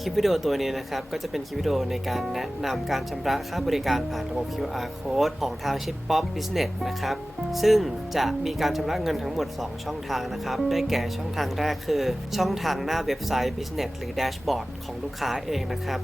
คลิปวิดีโอตัวนี้นะครับก็จะเป็นคลิปวิดีโอในการแนะนำการชำระค่าบริการผ่านระบบ QR Code ของทาง Shipbop Business นะครับซึ่งจะมีการชำระเงินทั้งหมด 2 ช่องทางนะครับ ได้แก่ช่องทางแรกคือ ช่องทางหน้าเว็บไซต์ Business หรือ Dashboard ของลูกค้าเองนะครับ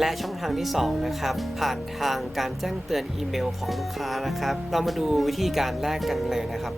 และช่องทางที่ 2 นะครับ ผ่านทางการแจ้งเตือนอีเมลของลูกค้านะครับ เรามาดูวิธีการแรกกันเลยนะครับ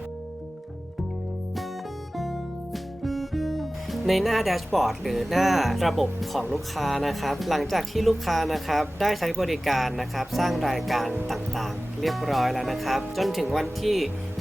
ในหน้าแดชบอร์ดหรือหน้าระบบของลูกค้านะครับ หลังจากที่ลูกค้านะครับได้ใช้บริการนะครับ สร้างรายการต่างๆ เรียบร้อยแล้วนะครับ จนถึงวันที่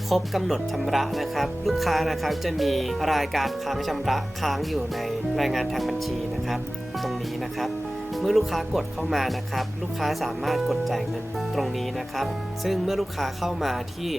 ครบกำหนดชำระนะครับ ลูกค้านะครับจะมีรายการค้างชำระค้างอยู่ในรายงานทางบัญชีนะครับ ตรงนี้นะครับ เมื่อลูกค้ากดเข้ามานะครับ ลูกค้าสามารถกดจ่ายเงินตรงนี้นะครับ ซึ่งเมื่อลูกค้าเข้ามาที่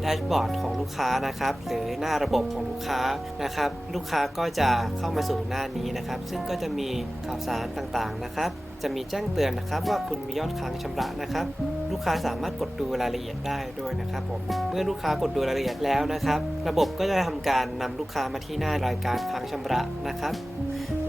แดชบอร์ดของลูกค้านะครับ หรือหน้าระบบของลูกค้านะครับ ลูกค้าก็จะเข้ามาสู่หน้านี้นะครับ ซึ่งก็จะมีข่าวสารต่างๆนะครับ จะมีแจ้งเตือนนะครับ ว่าคุณมียอดค้างชำระนะครับ ลูกค้าสามารถกดดูรายละเอียดได้ด้วยนะครับผมเมื่อลูกค้ากดดูรายละเอียดแล้วนะครับ ระบบก็จะทำการนำลูกค้ามาที่หน้ารายการค้างชำระนะครับ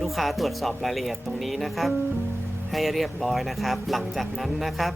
ลูกค้าตรวจสอบรายละเอียดตรงนี้นะครับ ให้เรียบร้อยนะครับ หลังจากนั้นนะครับ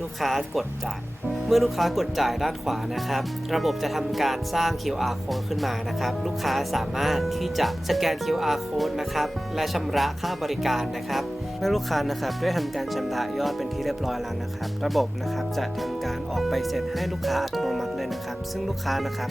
ลูกค้ากดจ่าย เมื่อลูกค้ากดจ่ายด้านขวานะครับ ระบบจะทำการสร้าง QR code ขึ้นมานะครับ ลูกค้าสามารถที่จะสแกน QR code นะครับ และชำระค่าบริการนะครับเมื่อลูกค้านะครับได้ทำการชำระยอดเป็นที่เรียบร้อยแล้วนะครับ ระบบนะครับจะทำการออกใบเสร็จให้ลูกค้าอัตโนมัติเลยนะครับ ซึ่งลูกค้านะครับ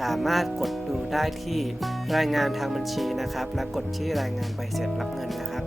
สามารถกดดูได้ที่รายงานทางบัญชีนะครับ และกดที่รายงานใบเสร็จรับเงินนะครับ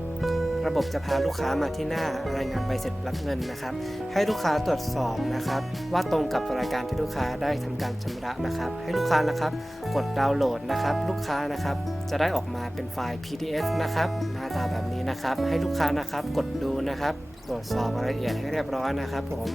ระบบจะพาลูกค้ามาที่หน้ารายงานใบเสร็จรับเงินนะครับ ให้ลูกค้าตรวจสอบนะครับ ว่าตรงกับรายการที่ลูกค้าได้ทำการชำระนะครับ ให้ลูกค้านะครับกดดาวน์โหลดนะครับ ลูกค้านะครับจะได้ออกมาเป็นไฟล์ PDF นะครับ หน้าตาแบบนี้นะครับ ให้ลูกค้านะครับกดดูนะครับ ตรวจสอบรายละเอียดให้เรียบร้อยนะครับ ผม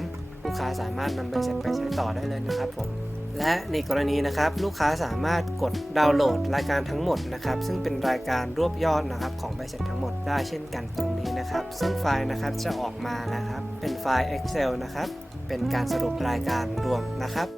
ลูกค้าสามารถนำใบเสร็จไปใช้ต่อได้เลยนะครับผม และในกรณีนะครับลูกค้าสามารถกดดาวน์โหลดรายการทั้งหมดนะครับ ซึ่งเป็นรายการรวบยอดนะครับของใบเสร็จทั้งหมดได้เช่นกันตรงนี้นะครับ ซึ่งไฟล์นะครับจะออกมานะครับ เป็นไฟล์ Excel นะครับ เป็นการสรุปรายการรวมนะครับ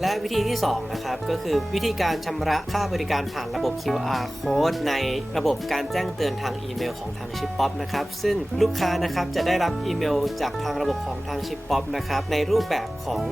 และวิธีที่ 2 นะครับ ก็คือวิธีการชำระค่าบริการผ่านระบบ QR code ในระบบการแจ้งเตือนทางอีเมลของทาง Shipbop นะครับ ซึ่งลูกค้านะครับจะได้รับอีเมลจากทางระบบของทาง Shipbop นะครับในรูปแบบของ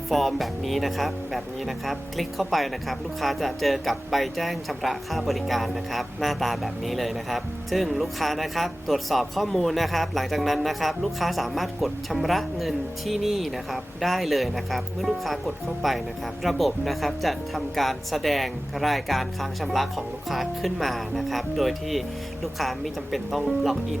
ฟอร์มแบบนี้นะครับ แบบนี้นะครับ คลิกเข้าไปนะครับ ลูกค้าจะเจอกับใบแจ้งชำระค่าบริการนะครับ หน้าตาแบบนี้เลยนะครับ ซึ่งลูกค้านะครับตรวจสอบข้อมูลนะครับ หลังจากนั้นนะครับ ลูกค้าสามารถกดชำระเงินที่นี่นะครับ ได้เลยนะครับ เมื่อลูกค้ากดเข้าไปนะครับระบบนะครับจะทำการแสดงรายการค้างชำระของลูกค้าขึ้นมานะครับ โดยที่ลูกค้าไม่จำเป็นต้องล็อกอิน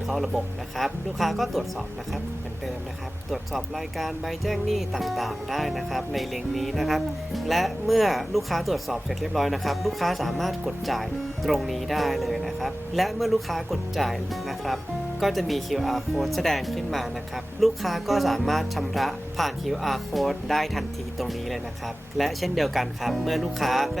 เข้าระบบนะครับ ลูกค้าก็ตรวจสอบนะครับเหมือนเดิมนะครับ ตรวจสอบรายการใบแจ้งหนี้ต่างๆ ได้นะครับ ในลิงก์นี้นะครับ และเมื่อลูกค้าตรวจสอบเสร็จเรียบร้อยนะครับ ลูกค้าสามารถกดจ่ายตรงนี้ได้เลยนะครับ และเมื่อลูกค้ากดจ่ายนะครับ ก็จะมี QR code แสดงขึ้นมานะครับ ลูกค้าก็สามารถชำระผ่าน QR code ได้ทันทีตรงนี้เลยนะครับ และเช่นเดียวกันครับ เมื่อลูกค้าไ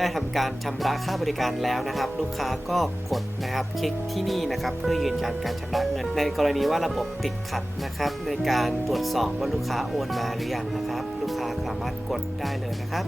ด้ทำการชำระค่าบริการแล้วนะครับ ลูกค้าก็กดนะครับคลิกที่นี่นะครับเพื่อยืนยันการชำระเงิน ในกรณีว่าระบบติดขัดนะครับ ในการตรวจสอบว่าลูกค้าโอนมาหรือยังนะครับ ลูกค้าสามารถกดได้เลยนะครับ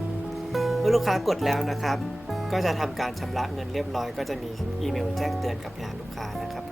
เมื่อลูกค้ากดแล้วนะครับ ก็จะทำการชำระเงินเรียบร้อย ก็จะมีอีเมลแจ้งเตือนกับไปหาลูกค้านะครับ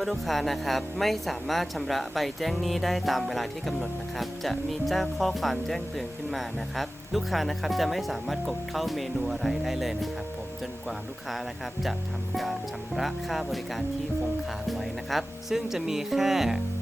มื่อลูกค้านะครับไม่สามารถชำระใบแจ้งหนี้ได้ตามเวลาที่กำหนดนะครับ จะมีแจ้งข้อความแจ้งเตือนขึ้นมานะครับ ลูกค้านะครับจะไม่สามารถกดเข้าเมนูอะไรได้เลยนะครับ ผมจนกว่าลูกค้านะครับ จะทำการชำระค่าบริการที่คงค้างไว้นะครับ ซึ่งจะมีแค่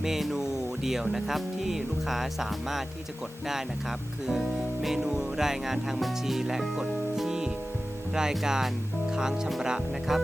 เมนูเดียวนะครับ ที่ลูกค้าสามารถที่จะกดได้นะครับ คือเมนูรายงานทางบัญชีและกดที่รายการค้างชำระนะครับ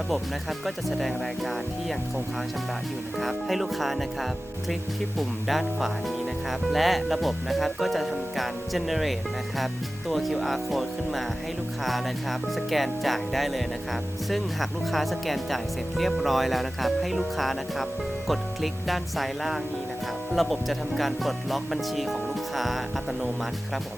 ระบบนะครับก็จะแสดงรายการที่ยังคงค้างชำระอยู่นะครับ ให้ลูกค้านะครับ คลิกที่ปุ่มด้านขวานี้นะครับ และระบบนะครับก็จะทำการ generate นะครับตัว QR code ขึ้นมาให้ลูกค้านะครับ สแกนจ่ายได้เลยนะครับ ซึ่งหากลูกค้าสแกนจ่ายเสร็จเรียบร้อยแล้วนะครับ ให้ลูกค้านะครับ กดคลิกด้านซ้ายล่างนี้นะครับ ระบบจะทำการปลดล็อกบัญชีของลูกค้าอัตโนมัติครับผ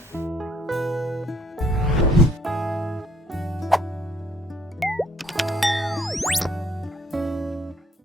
ม